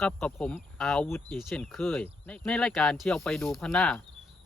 กับกับผมอาวุธอีกเช่นเคย ในในรายการเที่ยวไปดูพะนา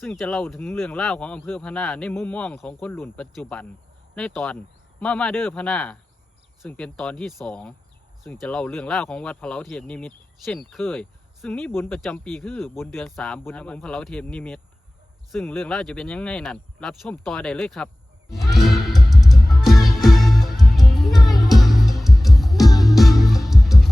ซึ่งจะเล่าถึงเรื่องเล่าของอำเภอพะนาในมุมมองของคนรุ่นปัจจุบัน ในตอนมามาเดอร์พะนาซึ่งเป็นตอนที่สองซึ่งจะเล่าเรื่องเล่าของวัดพะเลาเทียมนิมิตเช่นเคย ซึ่งมีบุญประจำปีคือบุญเดือนสามบุญองค์พะเลาเทียมนิมิตซึ่งเรื่องเล่าจะเป็นยังไงนั่นรับชมต่อได้เลยครับ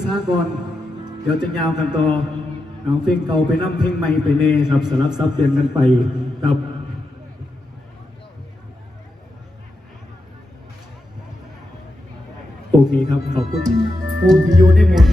งผลงานเพลงช้าก่อน เดี๋ยวจะยาวกันต่อเอาเพลงเก่าไปน้ำเพลงใหม่ไปเน่ครับสลับซับเปลี่ยนกันไปครับโอเคครับขอบคุณผู้ที่อยู่ในหมด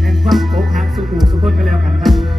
แห่งความโกหักสุขุสุขคนกันแล้วกันครับ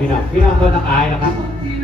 พี่น้องพี่น้องก็ต้องอายนะครับ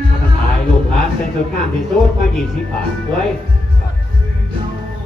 ก็ต้องอายลูกหลานเป็นสุดงามที่สุดมายี่สิบบาทไว้ยครับ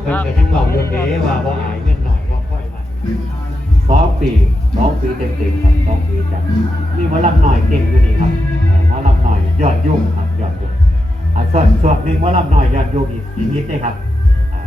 เพิ่นก็ยังบอกอยู่เด้ว่าบ่อายเงินหน่อยบ่ค่อยมาสองปีสองปีเต็มๆครับสองปีจัดนี่มาลำหน่อยเก่งอยู่นี่ครับมาลำหน่อยยอดยุ่งครับยอดยุ่งอะส่วนส่วนหนึ่งมาลำหน่อยยอดยุ่งอีกอีนิดได้ครับอ่า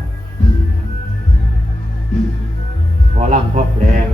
หมอลำทบแรง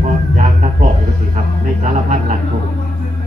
เพราะยางนักปลอกอยู่สิครับ ในสารพัดหลักถูก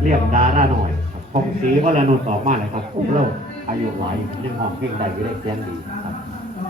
เรียบดาราหน่อยครับคงสีวรนุนนต่อมาเลยครับอุ้มโลกอายุไหวยังห้องเพลงใดก็ได้เสียงดีครับ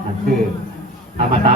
นั่นคืออมตะ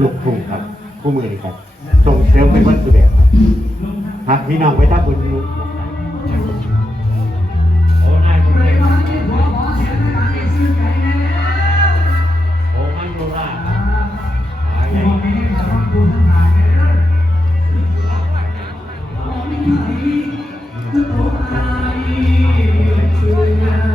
ลูกทุ่งครับผู้มือนี่ครับส่งเสริมเป็นวันสุดแบบครับหากพี่น้องไว้ท้าบุญลู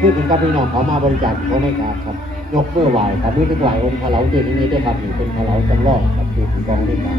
คือถึงกับพี่น้องเขามาบริจาคเขาไม่ขาดครับ ยกเมื่อไหวครับมือถึงไหวองค์พระเหลาเจดีย์นี้ได้ครับนี่เป็นพระเหลาจำลองครับคือถึงกองด้วยกัน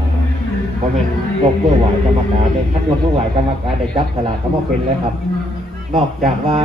อ่าเพราะมันยกเมื่อไหวกรรมการได้คัดยกเมื่อไหวกรรมการได้จับฉลากเขามาเป็นเลยครับ นอกจากว่า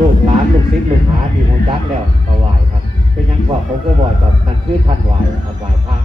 ลูกหลานลูกศิษย์ลูกหาที่มูจักแล้วก็ไหวครับ เป็นอยังบอกผมก็บ่อยกับนั่นคือท่านไหวครับไหวพระ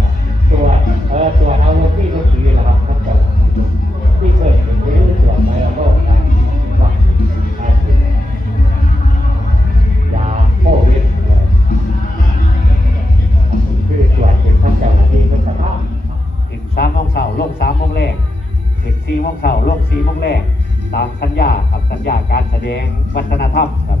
ญญาการแสดงวัฒนธรรมครับ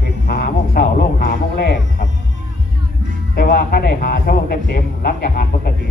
ถึงหาโมงเช้าร่วมหาโมงแรกครับ แต่ว่าถ้าได้หาช่วงเต็มๆหลังจากงานปกติ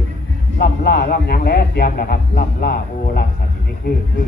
ล่ำล่าล่ำยังแล้วเตรียมแหละครับล่ำล่าโอลังสันนี่คือคือ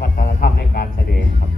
วัฒนธรรมในการแสดงครับ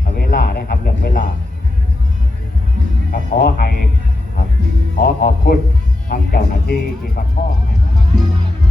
เอาเวลาได้ครับเรื่องเวลาก็ขอให้ครับขอขอบคุณทางเจ้าหน้าที่ที่กับพ่อให้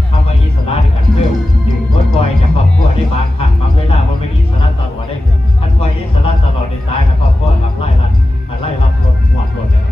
เข้าไปอิสระในการเที่ยวยืนรถไฟจากครอบครัวได้บางครั้งบางเวลาบนไม่อิสระตลอดได้ท่านไว้อิสระตลอดในตายแล้วครอบครัวรับไล่รับไล่รับรถหวดรถเลย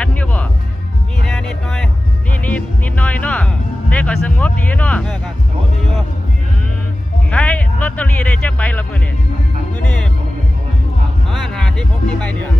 กันอยู่บ่มมีแน่นิดหน่อยนี่นิดนิดหน่อยเนาะแต่ก็สงบดีเนาะเออครับสมมติอยู่อืมขายลอตเตอรี่ได้จักใบละมื้อนี่มื้อนี้ประมาณห้าที่พกที่ใบเนี่ย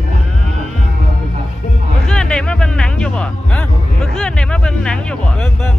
เมื่อคืนได้มาเบิ่งหนังอยู่บ่ฮะเมื่อคืนได้มาเบิ่งหนังอยู่บ่เบิ่งเบิ่ง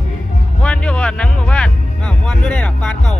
ม่วนอยู่บ่หนังหมู่บ้านอ่ามวนอยู่ได้หรอฟาดเก่า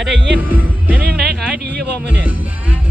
จะได้ยินเป็นยังไงขายดีอยู่บ่มื้อนี่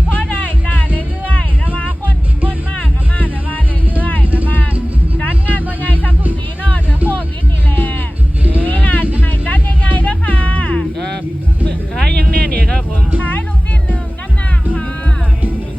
พอได้จ้าเรื่อยๆแล้วว่าคนคนมากก็มากแต่ว่าเรื่อยๆแบบว่าจัดงานบ่ใหญ่ซักทุกปีเนาะเดือนโควิดนี่แหละมีงานให้จัดใหญ่ๆเด้อค่ะครับมื้อขายยังแน่นี่ครับผมขายลูกชิ้นหนึ่งกันนางค่ะ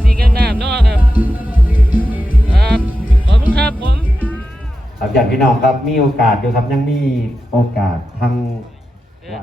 สีกันน้ำเนาะครับครับขอบคุณครับผมครับอย่างพี่น้องครับมีโอกาสอยู่ครับยังมีโอกาสทาง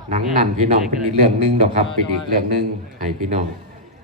หนังนั่นพี่น้องเป็นอีกเรื่องหนึงดอกครับเป็นอีกเรื่องหนึงให้พี่น้อง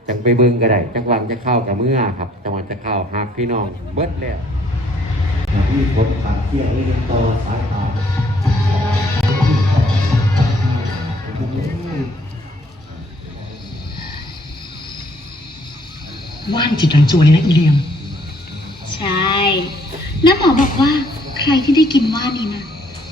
จังไปเบิ่งก็ได้จังหวังจะเข้ากับเมื่อครับ จังหวังจะเข้าหากพี่น้อง เบิดแล้วมีผลขัดเที่ยงเรื่องต่อสายตาว่านจิตรังจวนเลยนะอีเลียม ใช่แล้วหมอบอกว่าใครที่ได้กินว่านนี้นะ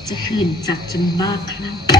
จะขืนจัดจนบ้าคลั่งไม่ได้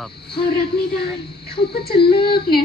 ครับ พอรักไม่ได้ เขาก็จะเลิกไง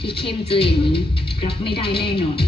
พี่เข้มเจออย่างนี้ รับไม่ได้แน่นอน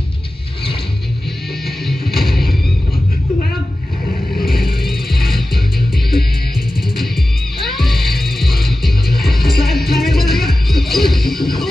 น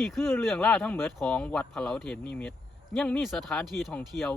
ี่คือเรื่องราวทั้งหมดของวัดพะเหลาเทพนิมิตรยังมีสถานที่ท่องเที่ยว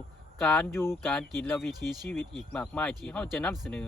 การอยู่การกินและวิถีชีวิตอีกมากมายที่เราจะนำเสนอ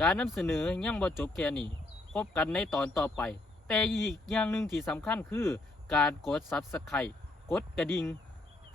การนำเสนอยังบ่จบแค่นี้พบกันในตอนต่อไป แต่อีกอย่างหนึ่งที่สำคัญคือการกด Subscribe กดกระดิ่ง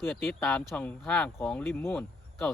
พื่อติดตามช่องทางของริมมูน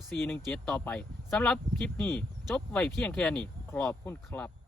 9417ต่อไปสำหรับคลิปนี้จบไว้เพียงแค่นี้ขอบคุณครับ